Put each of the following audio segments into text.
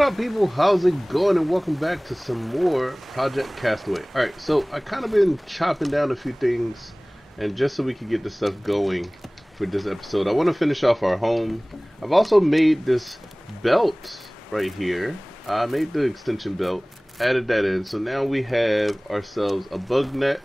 what up people? How's it going? And welcome back to some more Project Castaway. Alright, so I kind of been chopping down a few things and just so we can get the stuff going for this episode, I want to finish off our home. I've also made this belt right here. I made the extension belt, added that in. So now we have ourselves a bug net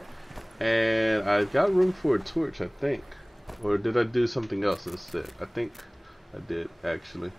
and I got room for a torch, I think. Or did I do something else instead? I think I did actually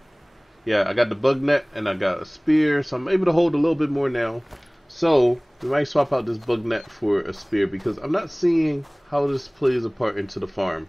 yeah, I got the bug net and I got a spear, so I'm able to hold a little bit more now. So we might swap out this bug net for a spear because I'm not seeing how this plays a part into the farm.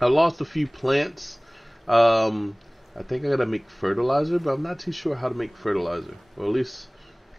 I lost a few plants. Um, I think I gotta make fertilizer, but I'm not too sure how to make fertilizer. Or at least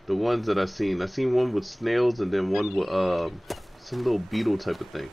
the ones that I've seen. I've seen one with snails and then one with um, some little beetle type of thing.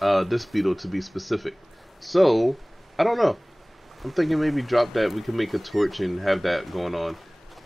Uh, this beetle to be specific. So I don't know. I'm thinking maybe drop that. We can make a torch and have that going on.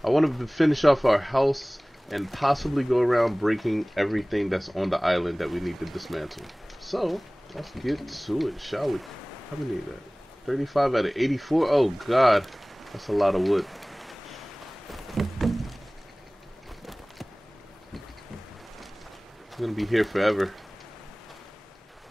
I want to finish off our house and possibly go around breaking everything that's on the island that we need to dismantle. So, let's get to it, shall we? How many of that? 35 out of 84? Oh, God. That's a lot of wood. It's going to be here forever.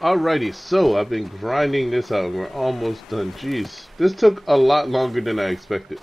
Alrighty, so I've been grinding this out. We're almost done. Jeez, this took a lot longer than I expected.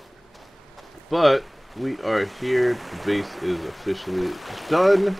But we are here. The base is officially done.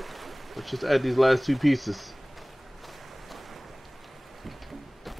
Let's just add these last two pieces.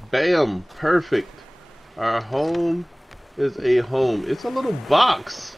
Bam! Perfect. Our home is a home. It's a little box.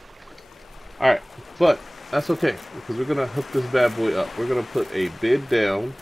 Alright, but that's okay because we're going to hook this bad boy up. We're going to put a bed down.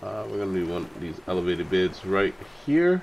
Uh, we're going to do one of these elevated beds right here.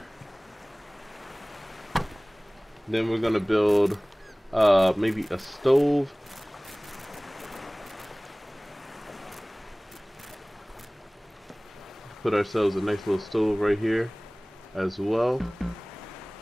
Then we're going to build uh, maybe a stove. Put ourselves a nice little stove right here as well.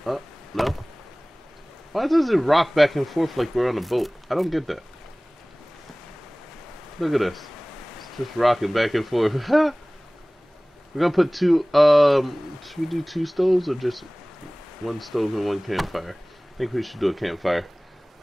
Oh, no. Why does it rock back and forth like we're on a boat? I don't get that. Look at this. It's just rocking back and forth. We're gonna put two, um, should we do two stoves or just one stove and one campfire? I think we should do a campfire.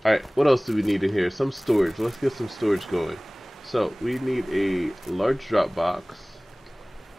Alright, what else do we need in here? Some storage. Let's get some storage going. So, we need a large drop box,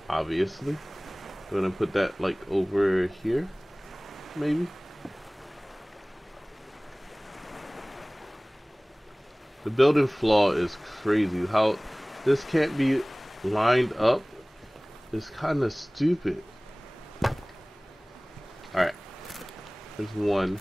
obviously. We're gonna put that, like, over here, maybe? The building flaw is crazy. How this can't be lined up is kind of stupid. Alright. There's one.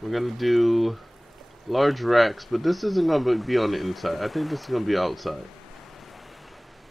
We're going to do large racks, but this isn't going to be on the inside. I think this is going to be outside.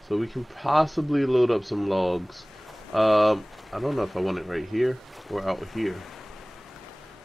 So we can possibly load up some logs. Um, I don't know if I want it right here or out here.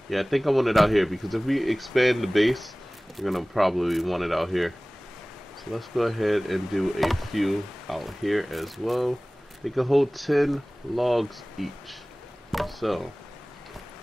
Yeah, I think I want it out here because if we expand the base, we're going to probably want it out here. So let's go ahead and do a few out here as well. They can hold 10 logs each. So,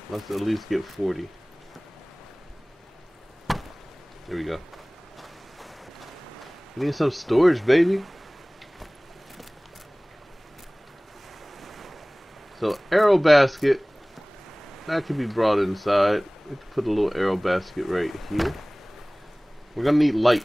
let's at least get 40. There we go. We need some storage, baby. So, arrow basket. That can be brought inside. We can put a little arrow basket right here. We're going to need light.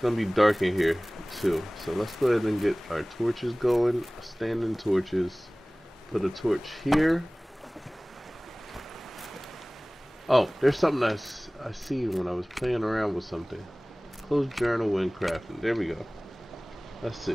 It's to be dark in here too. So let's go ahead and get our torches going. Standing torches. Put a torch here. Oh, there's something I, I see when I was playing around with something. Close journal when crafting. There we go. Let's see.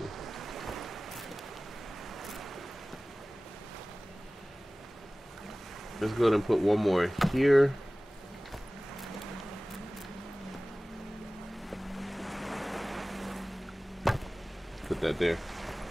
Let's go ahead and put one more here. Put that there.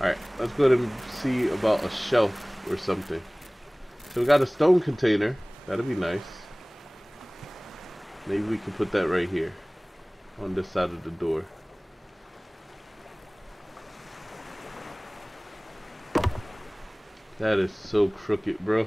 Alright, let's go and see about a shelf or something. So we got a stone container. That'll be nice. Maybe we can put that right here. On this side of the door. That is so crooked, bro.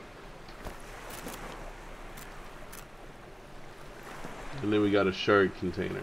And then we got a shard container.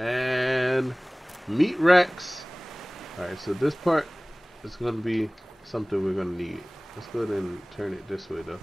And meat racks. Alright, so this part is going to be something we're going to need. Let's go ahead and turn it this way though.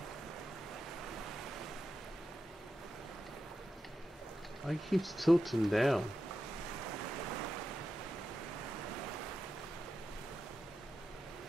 I keeps tilting down.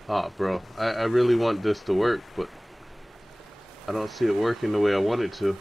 Ah, bro. I, I really want this to work, but I don't see it working the way I want it to.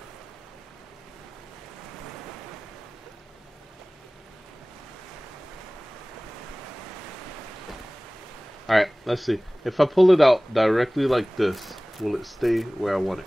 Alright, let's see. If I pull it out directly like this, will it stay where I want it?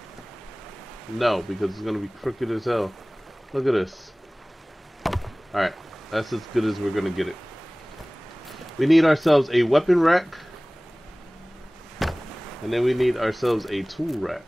No, because it's going to be crooked as hell. Look at this. Alright, that's as good as we're going to get it. We need ourselves a weapon rack. And then we need ourselves a tool rack.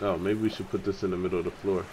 Oh, maybe we should put this in the middle of the floor.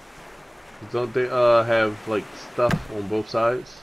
Don't they uh have like stuff on both sides?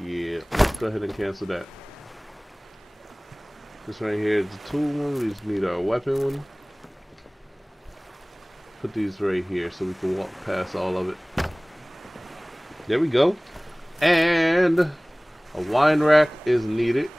Yeah, let's go ahead and cancel that. This right here is the tool one. We just need our weapon one. Put these right here so we can walk past all of it. There we go. And a wine rack is needed.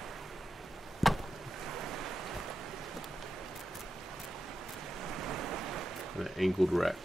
An angled rack.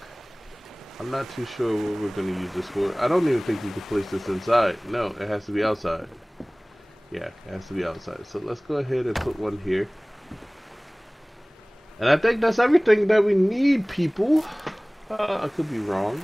I'm not too sure what we're going to use this for. I don't even think you can place this inside. No, it has to be outside. Yeah, it has to be outside. So let's go ahead and put one here. And I think that's everything that we need, people. Uh, I could be wrong.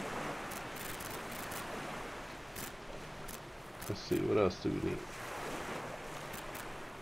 Let's see, what else do we need?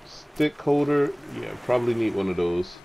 Stick holder. Yeah, probably need one of those.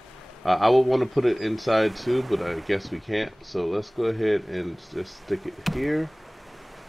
Uh, I would want to put it inside too, but I guess we can't. So let's go ahead and just stick it here.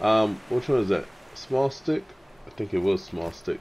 Um, which one is that? Small stick? I think it was small stick.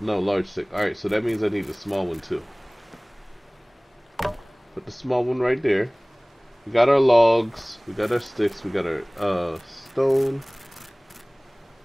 No, large stick. Alright, so that means I need a small one too. Put the small one right there. We got our logs. We got our sticks. We got our uh, stone.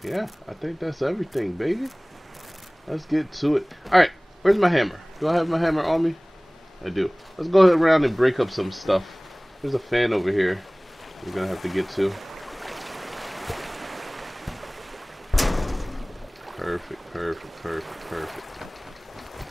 Yeah, I think that's everything, baby. Let's get to it. Alright, where's my hammer? Do I have my hammer on me? I do. Let's go around and break up some stuff. There's a fan over here we're going to have to get to. Perfect, perfect, perfect, perfect.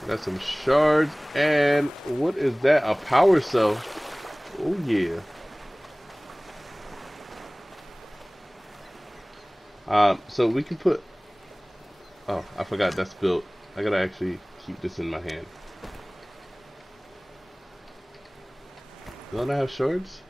Got some shards. And what is that? A power cell. Oh, yeah. Um, so we can put... Oh, I forgot that's built. I gotta actually keep this in my hand. Don't I have shards?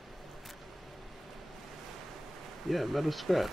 Yeah, metal scrap.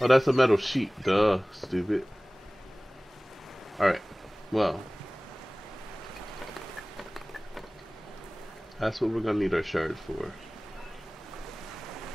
Oh, that's a metal sheet. Duh, stupid. Alright, well. That's what we're gonna need our shards for.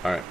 Alright.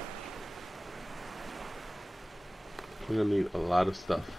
We're gonna need a lot of stuff.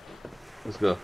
Let's go.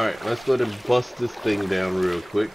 Alright, let's go ahead and bust this thing down real quick.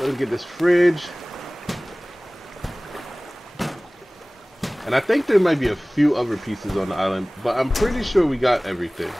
Let me get this fridge. And I think there might be a few other pieces on the island, but I'm pretty sure we got everything.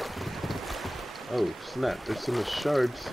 Oh, snap. There's some shards.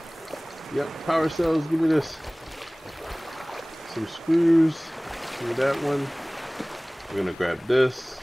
Yep, power cells. Give me this. Some screws. Give me that one. We're going to grab this.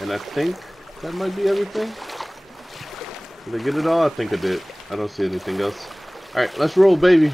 And I think that might be everything. Did I get it all? I think I did. I don't see anything else. Alright, let's roll, baby.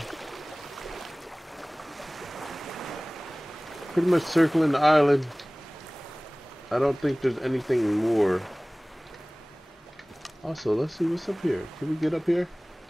Pretty much circling the island. I don't think there's anything more. Also, let's see what's up here. Can we get up here?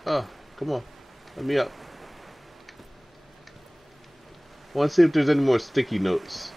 Oh, come on. Let me up. Want to see if there's any more sticky notes.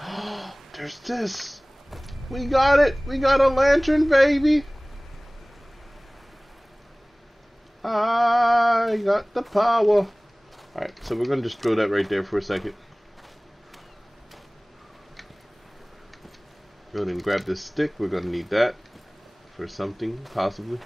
there's this. We got it. We got a lantern, baby. I got the power. Alright, so we're going to just throw that right there for a second. Go ahead and grab this stick. We're going to need that for something, possibly.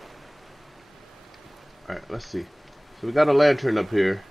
Alright, let's see. So we got a lantern up here.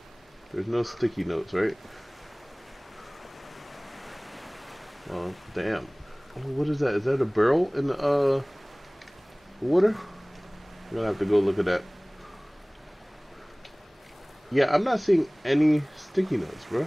There's no sticky notes, right? Oh, damn. Oh, what is that? Is that a barrel in the uh, water? We're going to have to go look at that. Yeah, I'm not seeing any sticky notes, bro.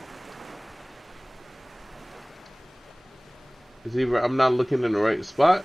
It's either I'm not looking in the right spot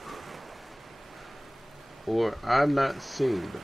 or I'm not seeing them.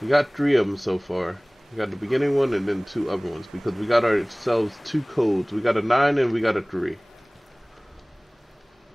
We got three of them so far. We got the beginning one and then two other ones because we got ourselves two codes. We got a 9 and we got a 3.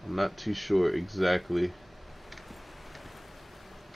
I'm not too sure exactly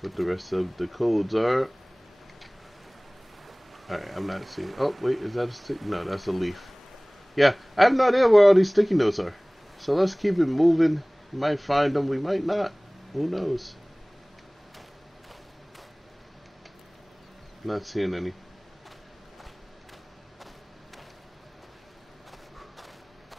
what the rest of the codes are. Alright, I'm not seeing. Oh, wait, is that a stick? No, that's a leaf. Yeah, I have no idea where all these sticky notes are. So let's keep it moving. We might find them, we might not. Who knows? Not seeing any.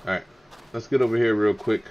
Alright, let's get over here real quick.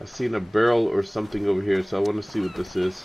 I seen a barrel or something over here, so I want to see what this is.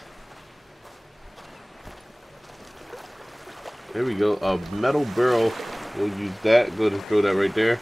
There we go, a metal barrel. We'll use that. Go ahead and throw that right there.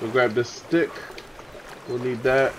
We'll grab this stick. We'll need that.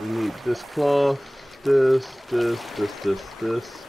We need this cloth, this, this, this, this, this,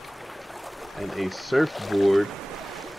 and a surfboard.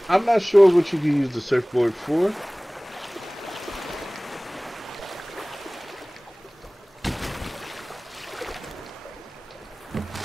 I'm not sure what you can use the surfboard for.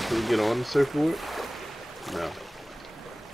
Can we get on the surfboard? No.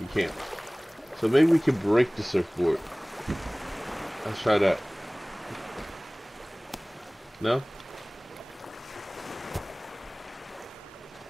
You can't. So maybe we can break the surfboard. Let's try that. No?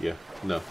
Yeah, no.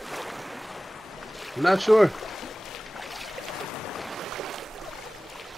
I'm not sure.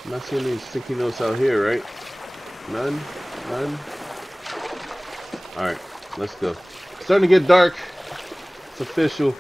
I'm not seeing any sticky notes out here, right? None? None? Alright, let's go. It's starting to get dark. It's official.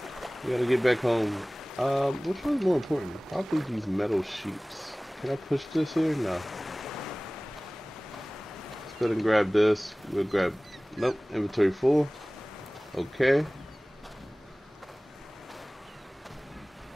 We gotta get back home. Um, which one's more important? Probably these metal sheets. Can I push this here? No. Let's go ahead and grab this. We'll grab, nope, inventory full. Okay.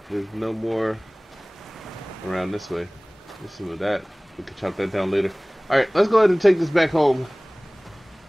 There's no more around this way. Listen to that. We can chop that down later. Alright, let's go ahead and take this back home.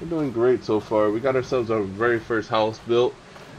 We're doing great so far. We got ourselves our very first house built.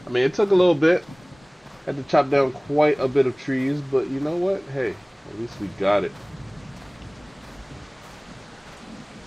I mean, it took a little bit. Had to chop down quite a bit of trees, but you know what? Hey, at least we got it.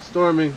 Storming.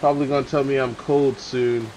Probably gonna tell me I'm cold soon.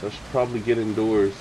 So I should probably get indoors.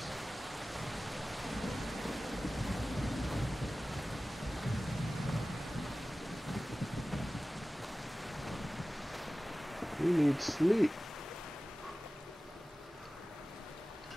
We need sleep.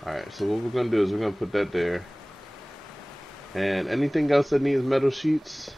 Alright, so what we're gonna do is we're gonna put that there. And anything else that needs metal sheets?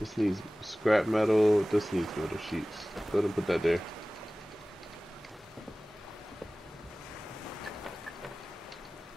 This needs scrap metal. This needs metal sheets. Go ahead and put that there.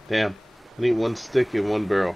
Damn. I need one stick and one barrel.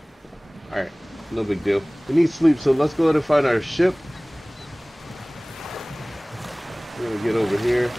Alright. No big deal. We need sleep, so let's go ahead and find our ship. We're gonna get over here.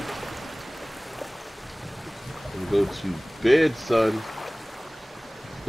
And go to bed, son.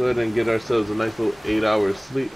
Go ahead and get ourselves a nice little eight hours sleep.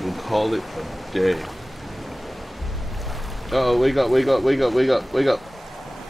And call it a day. Uh oh, wake up, wake up, wake up, wake up, wake up.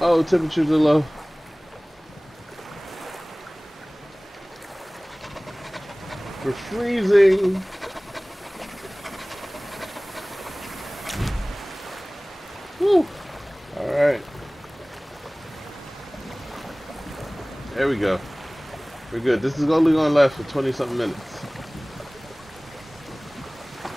Oh, temperatures are low. We're freezing. Woo. Alright. There we go. We're good. This is only going to last for 20 something minutes.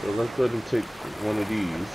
So let's go ahead and take one of these.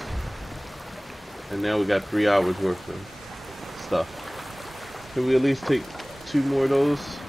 And now we got three hours worth of stuff. Can we at least take two more of those?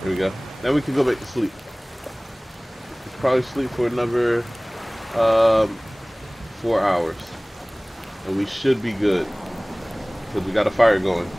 There we go. Now we can go back to sleep. Probably sleep for another um, four hours. And we should be good. Because we got a fire going.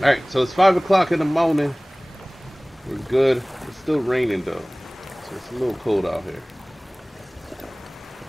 Alright, so it's 5 o'clock in the morning. We're good. It's still raining though. So it's a little cold out here.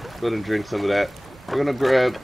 Let's go and drink some of that. We're gonna grab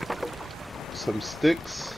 some sticks.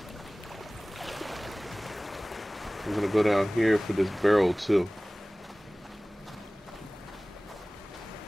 I'm gonna go down here for this barrel too.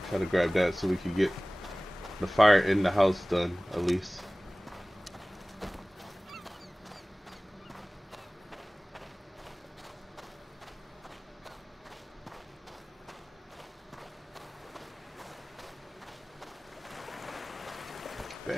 Try to grab that so we can get the fire in the house done at least.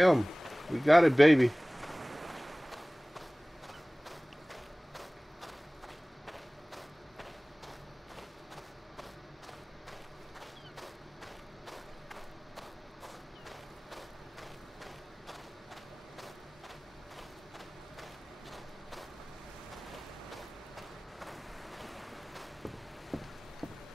Bam. We got it, baby.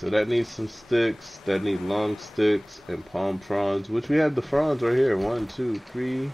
So that needs some sticks, that need long sticks and palm fronds, which we have the fronds right here. One, two, three,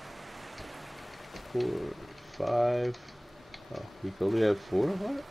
four, five. Oh, we only have four? What?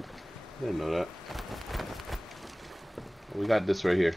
I didn't know that. We got this right here.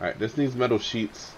Alright, this needs metal sheets.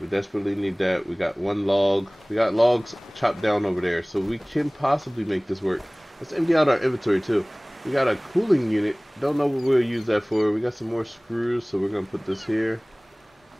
We desperately need that. We got one log. We got logs chopped down over there, so we can possibly make this work. Let's empty out our inventory too. We got a cooling unit. Don't know what we'll use that for. We got some more screws, so we're gonna put this here.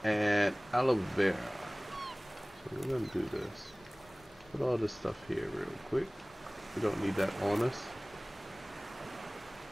And aloe vera. So we're gonna do this. Put all this stuff here real quick. We don't need that on us.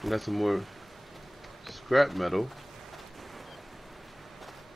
We got some more scrap metal.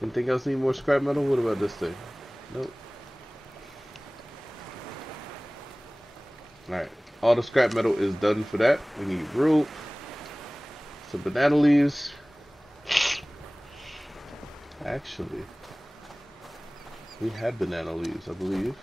Anything else need more scrap metal? What about this thing? Nope. Alright. All the scrap metal is done for that. We need rope. Some banana leaves. Actually, we had banana leaves, I believe.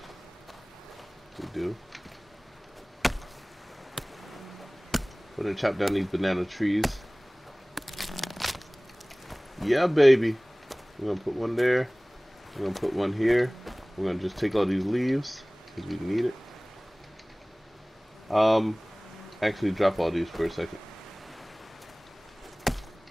We do. We're gonna chop down these banana trees. Yeah, baby. We're gonna put one there. We're gonna put one here. We're gonna just take all these leaves because we need it. Um, actually drop all these for a second.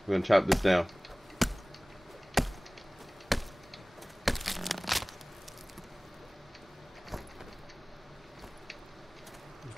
We're gonna chop this down.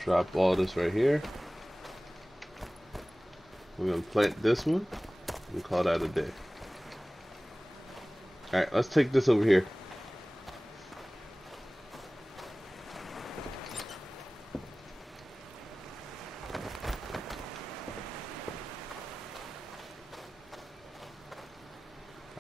Drop all this right here. We're gonna plant this one and call that a day. Alright, let's take this over here.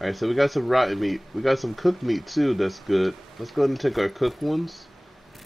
Alright, so we got some rotten meat. We got some cooked meat too, that's good. Let's go ahead and take our cooked ones.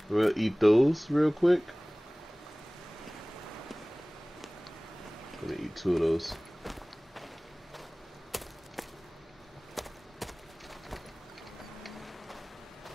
We'll eat those real quick. Gonna eat two of those.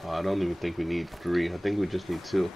Oh, I don't even think we need three. I think we just need two.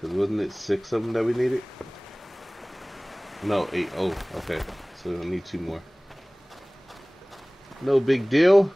Because wasn't it six of them that we needed? No, eight. Oh, okay. So we need two more. No big deal.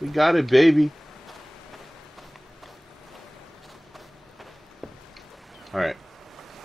We got it, baby. Alright.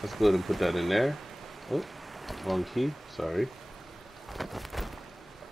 Let's go ahead and put that in there. Oh, wrong key. Sorry.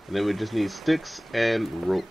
And then we just need sticks and rope.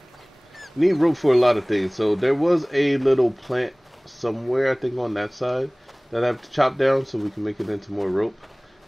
Need rope for a lot of things. So there was a little plant somewhere, I think on that side, that I have to chop down so we can make it into more rope.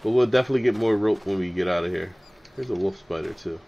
But we'll definitely get more rope when we get out of here. Here's a wolf spider too.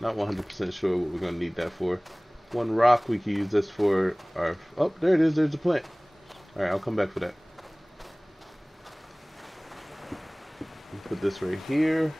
Not 100% sure what we're going to need that for. One rock, we can use this for our... Oh, there it is. There's a plant. Alright, I'll come back for that. Put this right here.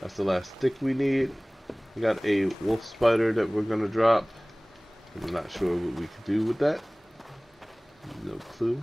That's the last stick we need. We got a wolf spider that we're going to drop. I'm not sure what we could do with that. No clue.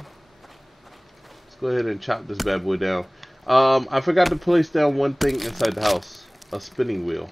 Let's go ahead and chop this bad boy down. Um, I forgot to place down one thing inside the house. A spinning wheel.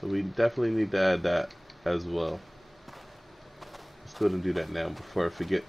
So we definitely need to add that as well. Let's go ahead and do that now before I forget.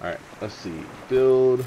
Alright, let's see. Build.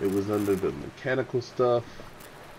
It was under the mechanical stuff.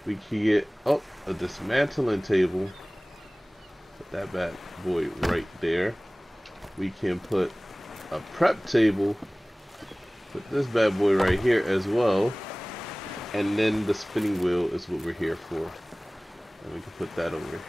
We can get, oh, a dismantling table. That bad boy right there. We can put a prep table. Put this bad boy right here as well. And then the spinning wheel is what we're here for. And we can put that over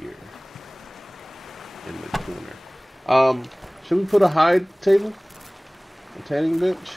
here. In the corner. Um, should we put a hide table? A tanning bench?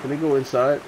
Can they go inside?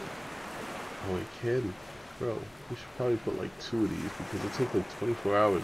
Oh, it can. Bro, we should probably put like two of these because it takes like 24 hours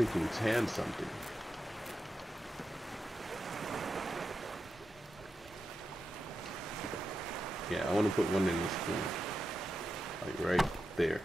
freaking tan something. Yeah, I want to put one in this corner. Like right there.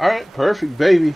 Alright, perfect, baby.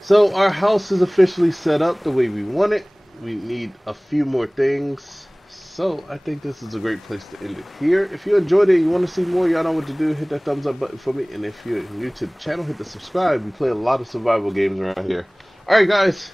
So our house is officially set up the way we want it. We need a few more things. So I think this is a great place to end it here. If you enjoyed it, you want to see more, y'all know what to do. Hit that thumbs up button for me. And if you're new to the channel, hit the subscribe. We play a lot of survival games around here. Alright guys,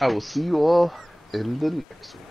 I will see you all in the next one.